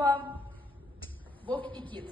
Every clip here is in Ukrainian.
мова Вовк і кіт.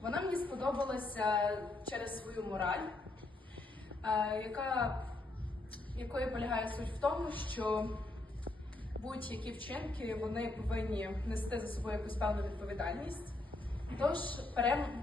Вона мені сподобалася через свою мораль, е, яка, якої полягає суть в тому, що будь-які вчинки вони повинні нести за собою якусь певну відповідальність. Тож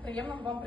приємного вам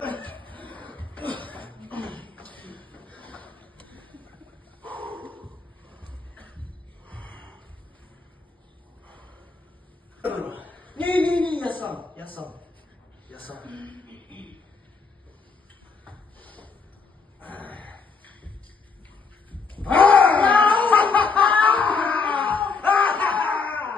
при- перегляду. Ні, ні, ні, я сам, я сам. Я сам. Ви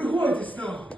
Пригоді став.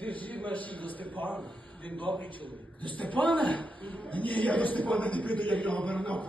Держи мерщій до Степана. Він добрий чоловік. До Степана? Ні, я до Степана не піду, як його вернув.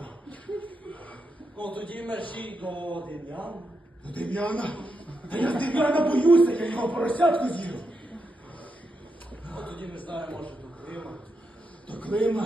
Ну тоді мерщій до Дем'яна. До Дем'яна? Та я Дем'яна боюся, я його поросятку з'їв. Ну тоді не знаю, може до Клима. До Клима,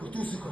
Котусико.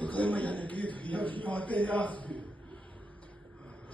До Клима я не піду, я в нього теля збив.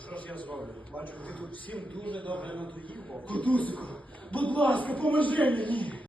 Що ж я зроблю? Бачу, ти тут всім дуже добре надоїв. Бог. Котусико, будь ласка, поможи мені.